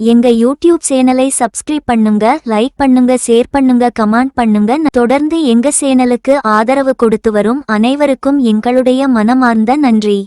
எங்க யூடியூப் சேனலை சப்ஸ்கிரைப் பண்ணுங்க லைக் பண்ணுங்க ஷேர் பண்ணுங்க கமெண்ட் பண்ணுங்க. தொடர்ந்து எங்க சேனலுக்கு ஆதரவு கொடுத்து வரும் அனைவருக்கும் எங்களுடைய மனமார்ந்த நன்றி.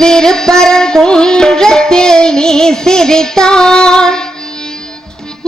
திருப்பரங்குன்றத்தில் நீ சிரித்தான்.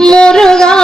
முருகா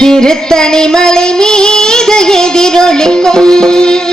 திருத்தணிமலை மீது எதிரொலிக்கும்.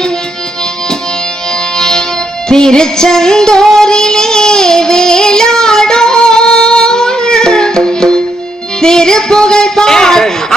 திருச்செந்தூரிலே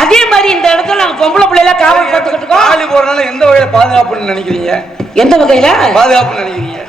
அதே மாதிரி இந்த இடத்துல நாங்க பொம்பளை பிள்ளைல காவல் பார்த்துக்கிட்டு இருக்கோம். தாலி போறதுனால எந்த வகையில பாதுகாப்புன்னு நினைக்கிறீங்க? எந்த வகையில? பாதுகாப்புன்னு நினைக்கிறீங்க.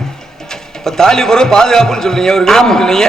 இப்ப தாலி போறது பாதுகாப்புன்னு சொல்றீங்க ஒரு. வேலைன்னு சொன்னீங்க.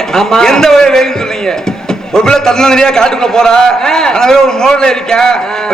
எந்த வகையில வேலைன்னு சொன்னீங்க ஒரு பிள்ளை தன்னந்தனியா காட்டுக்குள்ள போறா ஆ. அந்த ஒரு மோடல இருக்கேன்.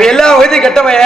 எல்லா வயதையும் கெட்டவைய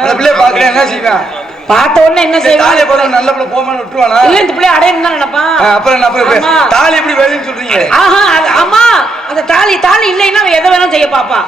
அந்த பிள்ளைய பாக்குறேன் என்ன செய்வேன்? பார்த்த உடனே என்ன தாலி செய்வாங்க? போறது நல்ல பிள்ளை போமான்னு விட்டுருவானா? இல்ல இந்த பிள்ளை அடையணும் தான் நினைப்பான் அப்புறம் என்ன அப்புறம் ஆமா. தாலி எப்படி வேலைன்னு சொல்றீங்க? ஆஹா அது ஆமா. அந்த தாலி தாலி இல்லைன்னா எதை வேணாலும் செய்ய பாப்பா.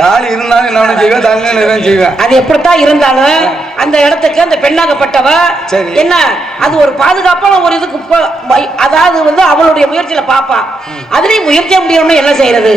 தாலி இருந்தாலும் என்ன செய்வேன்? தாலி என்ன செய்வேன்? அது எப்படித்தான் இருந்தாலும் அந்த இடத்துக்கு அந்த பெண்ணாகப்பட்டவ. என்ன அது ஒரு பாதுகாப்பான ஒரு இதுக்கு அதாவது வந்து அவளுடைய முயற்சியில பாப்பா. அதுலயும் முயற்சிய முடியணும்னு என்ன செய்யறது?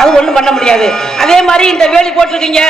அது ஒண்ணும் பண்ண முடியாது. அதே மாதிரி இந்த வேலி போட்டிருக்கீங்க.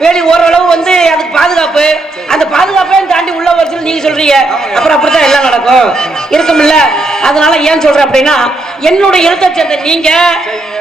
வேலி ஓரளவு வந்து அதுக்கு பாதுகாப்பு. அந்த பாதுகாப்பையும் தாண்டி உள்ள வருஷம் நீங்க சொல்றீங்க. அப்புறம் அப்படித்தான் எல்லாம் நடக்கும். இருக்கும்ல. அதனால ஏன் சொல்றேன் அப்படின்னா என்னுடைய இடத்தை சேர்ந்த நீங்க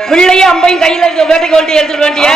பிள்ளையும் அம்பையும் கையில இருக்க வேட்டைக்கு வேண்டி எடுத்துட்டு வேண்டிய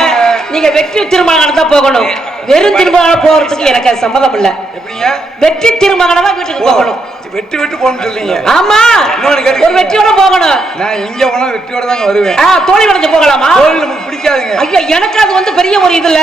நீங்க வெற்றி திருமணம் தான் போகணும். வெறும் திருமணம் போறதுக்கு எனக்கு சம்மதம் இல்ல. வெற்றி திருமணம் தான் வீட்டுக்கு போகணும். வெட்டி வெட்டு போகணும்னு சொல்றீங்க. ஆமா. ஒரு வெற்றியோட போகணும். வெட்டியோட தாங்க வருவேன். ஆ, தோழி வளைஞ்சு போகலாமா? நமக்கு பிடிக்காதுங்க. ஐயோ எனக்கு அது வந்து பெரிய ஒரு இது இல்ல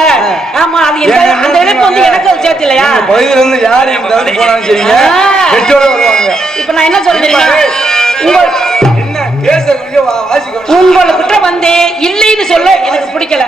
ஆமா அது அந்த இணைப்பு வந்து எனக்கு அது சேர்த்து இல்லையா? பகுதியில இருந்து யார் எங்க தவிர்த்து போனாலும் சரிங்க. வெட்டியோட வருவாங்க. இப்ப நான் என்ன சொல்றேன் தெரியுமா? உங்கள் என்ன பேச கொஞ்சம் வா- வாசிக்கணும் உங்களுக்கிட்ட வந்து இல்லைன்னு சொல்ல எனக்கு பிடிக்கல.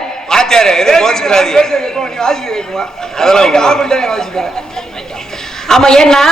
ஆமா ஏன்னா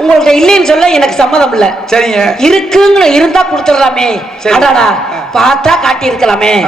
உங்கள்ட்ட இல்லைன்னு சொல்ல எனக்கு சம்மதம் இல்ல. சரிங்க. இருக்குங்கிற இருந்தா கொடுத்துடலாமே. அடாடா. பார்த்தா காட்டி இருக்கலாமே.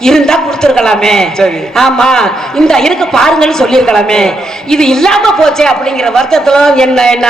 இருந்தா கொடுத்துருக்கலாமே. சரி. ஆமா. இந்த இருக்கு பாருங்கன்னு சொல்லியிருக்கலாமே. இது இல்லாம போச்சே அப்படிங்கிற வருத்தத்துல என்ன என்ன?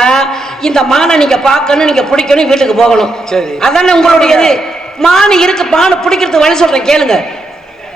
இந்த மானை நீங்க பார்க்கணும் நீங்க பிடிக்கணும் வீட்டுக்கு போகணும். சரி. அதானே உங்களுடையது மான் இருக்கு மானை பிடிக்கிறது வழி சொல்றேன் கேளுங்க.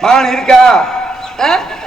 மான் இருக்கா?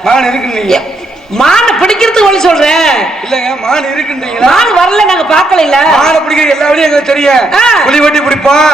மான் எ- மானை பிடிக்கிறதுக்கு வழி சொல்றேன் இல்லங்க மான் இருக்குன்றீங்களா? மான் வரல நாங்க பார்க்கல இல்ல மானை பிடிக்கிற எல்லா வழியும் எங்களுக்கு தெரியும். புலி வெட்டி பிடிப்பான்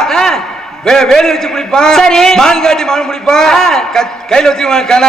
வேலி வச்சு பிடிப்பான் சரி. மான் காட்டி மான் பிடிப்பான். க- கையில வச்சு கண.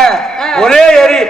ஒரே எரி.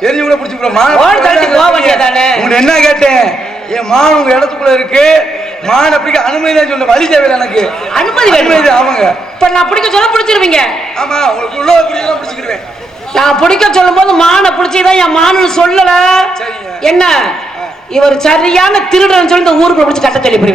எரி கூட பிடிச்சு? உங்கள்ட்ட என்ன கேட்டேன்? என் மான் உங்க இடத்துக்குள்ள இருக்கு. மான் அப்படிக்க அனுமதி சொல்ல வழி தேவையில்லை எனக்கு. அனுமதி? அனுமதி ஆமாங்க. இப்ப நான் பிடிக்க சொல்ல பிடிச்சிருவீங்க. ஆமா உங்களுக்கு உள்ள பிடிக்கலாம் பிடிச்சிக்கிடுவேன். நான் பிடிக்க சொல்லும் போது மானை பிடிச்சதான் என் மானு சொல்லல. என்ன? இவர் சரியான திருடன்னு சொல்லி இந்த ஊருக்குள்ள பிடிச்சு கட்ட சொல்லி எப்படி?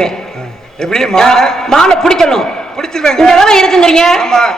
மான பிடிக்கணும். பிடிச்சிருவேங்க. இங்க தானே இருக்குங்கிறீங்க.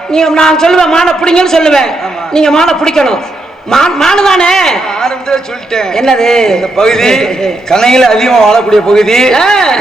நீங்க நான் சொல்லுவேன் மானை பிடிங்கன்னு சொல்லுவேன். நீங்க மானை பிடிக்கணும். மான் தானே சொல்லிட்டேன். என்னது? இந்த பகுதி கலைஞர்கள் அதிகமா வாழக்கூடிய பகுதி.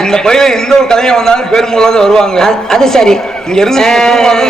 இந்த பகுதியில எந்த ஒரு கலைஞர் வந்தாலும் பெருமூலாவது வருவாங்க. அது- சரி. இங்க இருந்து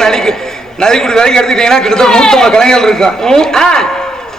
நடிக்கு நதிக்குடி வரைக்கும் எடுத்துக்கிட்டீங்கன்னா கிட்டத்தட்ட நூத்தம்பது கலைஞர்கள் இருக்கான்.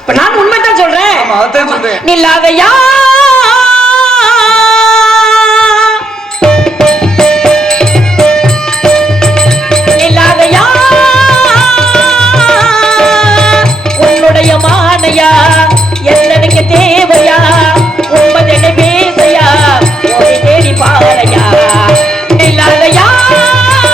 இப்ப நான் உண்மைதான் சொல்றேன் ஆமா, அதான் சொல்றேன். நில்லாதையா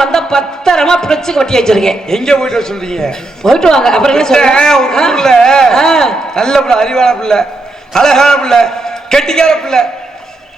வச்சு கொட்டி வச்சிருக்கேன். எங்க போயிட்டு வர சொல்றீங்க? போயிட்டு வாங்க அப்புறம் என்ன ஊர்ல நல்ல பிள்ளை அறிவான பிள்ளை அழகான பிள்ளை கெட்டிக்கார பிள்ளை.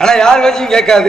ஆனா யார் பேச்சும் கேட்காது.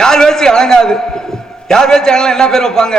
யார் பேச்சு அடங்காது. யார் பேச்சு அடங்கலாம் என்ன பேர் வைப்பாங்க?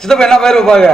சித்தப்பா என்ன பேர் வைப்பாங்க?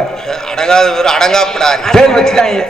அடங்காத அடங்காப்படாரி பேர் வச்சுட்டாங்க.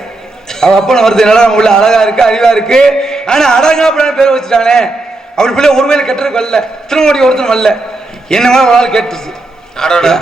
அவ அப்பன வருது நல்லா நம்ம உள்ள அழகா இருக்கு அறிவா இருக்கு? ஆனா அடங்காப்படான பேர் வச்சுட்டானே அவள் பிள்ளை ஒரு வேலை கெட்டுறதுக்கு வரல திருமணி ஒருத்தரும் வரல. என்ன மாதிரி ஒரு ஆள் கேட்டுச்சு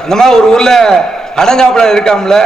இந்த மாதிரி ஒரு ஊர்ல அடங்காப்படா இருக்காம்ல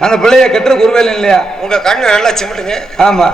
அந்த பிள்ளைய கெட்டுறதுக்கு ஒரு வேலை இல்லையா? உங்க கண்ணு நல்லா சிமிட்டுங்க. ஆமா.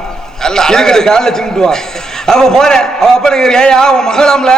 இருக்குது இருக்கு. காலில் சிமிட்டுவான் அவ போறேன். அவ அப்ப எனக்கு ஏயா அவன் மகளாம்ல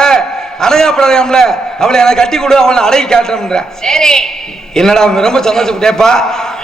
அடங்காப்படாமல அவளை எனக்கு கட்டி கொடு அவளை அடகி காட்டுறேன் என்னடா அவன் ரொம்ப சந்தோஷப்பட்டேப்பா.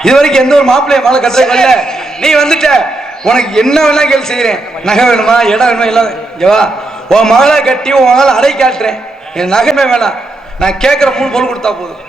இது வரைக்கும் எந்த ஒரு மாப்பிள்ளைய மலை கட்டுறது இல்ல. நீ வந்துட்ட. உனக்கு என்ன வேணா கேள்வி செய்யறேன் நகை வேணுமா இடம் வேணுமா எல்லாம் இங்க வா. உன் மகளை கட்டி உன் மகளை அடை காட்டுறேன். என் நகைமே வேணாம். நான் கேட்குற மூணு பொருள் கொடுத்தா போதும்.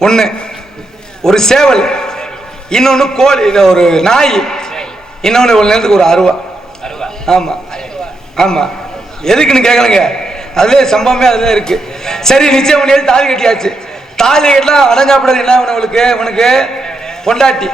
ஒண்ணு ஒரு சேவல் இன்னொன்னு கோழி இல்ல ஒரு நாய் இன்னொன்னு ஒரு நேரத்துக்கு ஒரு அருவா. ஆமா. ஆமா. எதுக்குன்னு கேட்கலங்க அதுவே சம்பவமே அதுல இருக்கு. சரி நிச்சயம் பண்ணி தாலி கட்டியாச்சு? தாலி கட்டலாம் அடங்காப்படாது என்ன உனக்கு? உனக்கு? பொண்டாட்டி.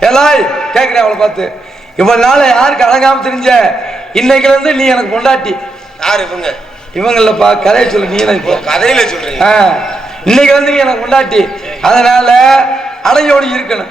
எல்லாய் கேட்கிறேன் அவளை பார்த்து. இவ்வளவு நாள் யாருக்கு அடங்காம தெரிஞ்ச? இன்னைக்குல இருந்து நீ எனக்கு பொண்டாட்டி. யாரு இவங்க? இவங்களப்பா கதையை சொல்லு நீ எனக்கு கதையில சொல்றீங்க. ஆ, இன்னைக்கு வந்து நீ எனக்கு கொண்டாட்டி அதனால அடையோடு இருக்கணும்.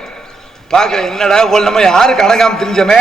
பாக்குறேன் என்னடா போல் நம்ம யாருக்கு அடங்காம தெரிஞ்சமே?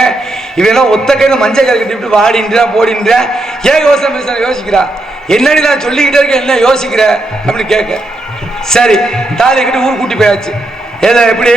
இவெல்லாம் ஒத்த கையில மஞ்சள் கரை கட்டிவிட்டு வாடின்றான் போடின்றான் ஏகவசம் பேச யோசிக்கிறா? என்னடி நான் சொல்லிக்கிட்டே இருக்கேன் என்ன யோசிக்கிற? அப்படின்னு கேட்க. சரி தாலி கட்டி ஊர் கூட்டி போயாச்சு. ஏதோ எப்படி?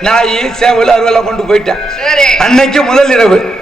நாய் சேவல் அருவெல்லாம் கொண்டு போயிட்டேன். அன்னைக்கு முதல் இரவு.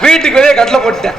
வீட்டுக்கு வெளியே கட்டில போட்டுட்டேன்.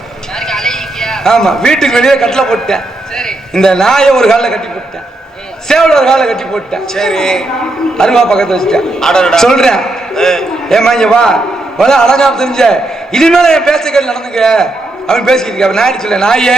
ஆமா வீட்டுக்கு வெளியே கட்டில போட்டேன் இந்த நாயை ஒரு காலில் கட்டி போட்டேன் சேவல் ஒரு காலில் கட்டி போட்டேன் சரி. அருவா பக்கத்துல வச்சுட்டேன். அடடா. சொல்றேன். ஏமா இங்க வா. முதல்ல அடங்காம தெரிஞ்ச இனிமேல என் பேச்சுக்கள் நடந்துக்க. அவன் பேசிக்கிட்டு இருக்க. அவன் நாய் சொல்ல நாயே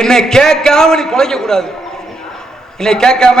என்னை கேட்காம நீ குலைக்க கூடாது. என்னை கேட்காம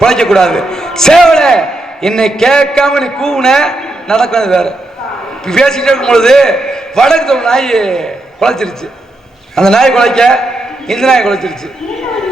குலைக்க கூடாது. சேவலை என்னை கேட்காம நீ கூவுன நடக்கிறது வேற. பேசிக்கிட்டே இருக்கும் பொழுது வடக்கு நாய் குலைச்சிருச்சு அந்த நாய் குலைக்க இந்த நாய் குலைச்சிருச்சு.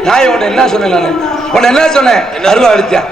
நாய் உன்னை என்ன சொன்னேன் நான்? உன்னை என்ன சொன்னேன்? அருவா அடித்தேன்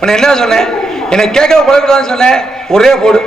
உன்னை என்ன சொன்னேன்? என்னை கேட்க குலைக்கூடாதுன்னு சொன்னேன். ஒரே போடு.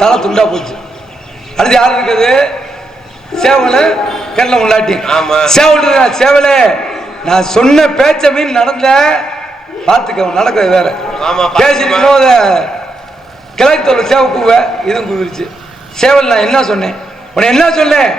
தலை துண்டா போச்சு. அடுத்து யார் இருக்குது? சேவல் கண்ணில் உள்ளாட்டி. சேவல் சேவலே. நான் சொன்ன பேச்ச மீன் நடந்த பார்த்துக்க நடக்கிறது வேற. பேசிட்டு. போத கிழக்கு சேவ கூவ இதுவும் கூவிருச்சு. சேவல் நான் என்ன சொன்னேன்? உன்னை என்ன சொன்னேன்?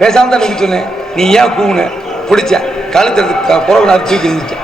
பேசாம தான் எனக்கு சொன்னேன். நீ ஏன் கூவுன பிடிச்சேன் கழுத்துறதுக்கு புறவு நான் தூக்கி இருந்துச்சேன்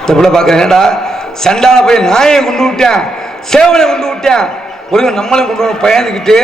இந்த பிள்ளை பார்க்குறேன் ஏன்டா சண்டால போய் நாயை கொண்டு விட்டேன். சேவலை கொண்டு விட்டேன். ஒரு நம்மளை கொண்டு வந்து பயந்துக்கிட்டு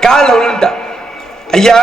காலில் விழுந்துட்டான் ஐயா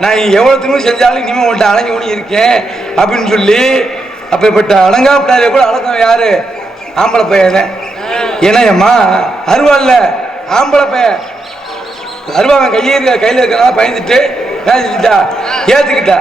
நான் எவ்வளோ திரும்ப செஞ்சாலும் இனிமேல் உன்ட்ட அடங்கி ஒண்ணி இருக்கேன் அப்படின்னு சொல்லி அப்பேற்பட்ட அடங்காப்பட்டாலே கூட அடக்கம் யாரு? ஆம்பளை பையன் ஏன்னா எம்மா அருவா ஆம்பளை பையன். அருவா கையில் இருக்க கையில் இருக்கிறனால பயந்துட்டு செஞ்சுட்டா ஏத்துக்கிட்டா?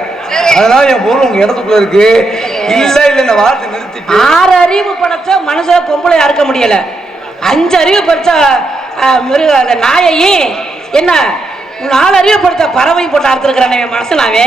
அதனால என் பொருள் உங்க இடத்துக்குள்ள இருக்கு. இல்ல இல்ல இந்த வார்த்தை நிறுத்திட்டு. ஆறு அறிவு படைச்ச மனுஷ பொம்பளை அறுக்க முடியல? அஞ்சு அறிவு படைச்ச மிருக அந்த நாயையும் என்ன நாலு அறிவு படைச்ச பறவையும் போட்டு அறுத்துருக்கிறானே மனசுனாவே?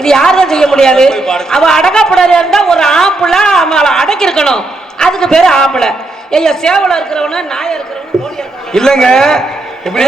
இது யாரும் செய்ய முடியாது. அவ அடக்கப்படாது இருந்தா ஒரு ஆம்பளை அவளை அடக்கி இருக்கணும் அதுக்கு பேரு ஆம்பளை. ஐயா சேவலை இருக்கிறவன நாயை இருக்கிறவன இல்லங்க. எப்படி?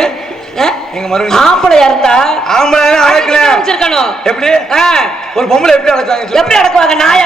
எங்க மறுபடியும் ஆம்பளையா இருந்தா ஆம்பளை அழைக்கல. வச்சிருக்கணும்? எப்படி? ஒரு பொம்பளை எப்படி அழைச்சாங்க. எப்படி அடக்குவாங்க? நாயா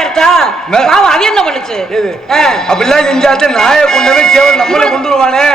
மே- பாவம் அது என்ன பண்ணுச்சு. அப்படிலாம் செஞ்சாச்சு நாயை கொண்டு போய் சேவல் நம்மளே கொண்டு வருவானே.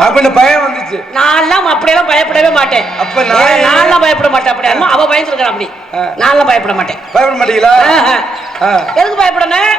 அப்படின்னு பயம் வந்துச்சு. நான்லாம் அப்படியெல்லாம் பயப்படவே மாட்டேன். அப்ப நான் நான்லாம் பயப்பட மாட்டேன். அப்படி அம்மா, அவ பயந்துருக்கான் அப்படி. நான்லாம் பயப்பட மாட்டேன். பயப்பட மாட்டீங்களா. எதுக்கு பயப்படணும்?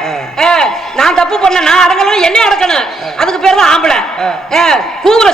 நான் தப்பு பண்ண நான் அடங்கணும் என்ன அடக்கணும். அதுக்கு பேர் தான் ஆம்பளை.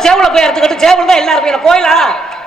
சேவலை போய் எடுத்துக்கிட்டு சேவல் தான் எல்லாரும் போய் கோயிலா?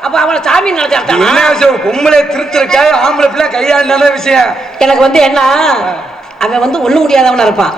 அப்ப அவளை சாமி நினைச்சாட்டா என்ன விஷயம் ஒரு பொம்பளை திருத்துறக்காக ஆம்பளை பிள்ளை கையாண்டான விஷயம். எனக்கு வந்து என்ன? அவன் வந்து ஒண்ணு முடியாதவனா இருப்பான்.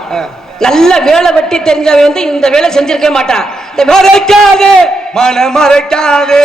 நல்ல வேலை வெட்டி தெரிஞ்சவன் வந்து இந்த வேலை செஞ்சிருக்கவே மாட்டான். இந்த மறைக்காது மன மறைக்காது.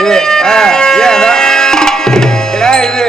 இது ஆ, ஏன் அதான்? ஏன்னா இது?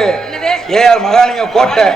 ஏஆர் மகாலிங்க கோட்டை.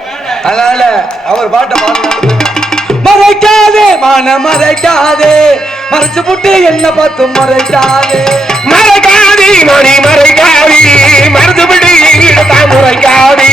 அதனால அவர் பாட்டை பாடுறாங்க மறைக்காதே மான மறைக்காதே. மறைச்சு புட்டு என்ன பார்த்து மறைக்காதே. மறைக்காதி மணி மறைக்காதி. மருதுபடி இடத்தான் முறைக்காதி.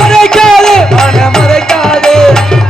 மறைக்காதே மான மறைக்காதே.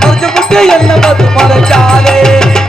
மறைச்சு புட்டு என்ன பார்த்து மறைக்காதே.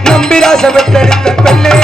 நம்ம பெற்றெடுத்த பெண்ணே.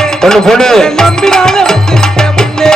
நம்பினால வந்திருக்க முன்னே.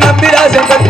நம்பிராச பெற்றெடுத்த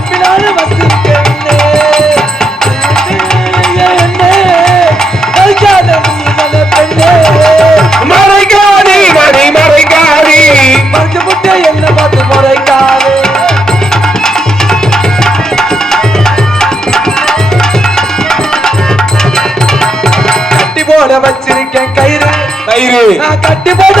கட்டி போட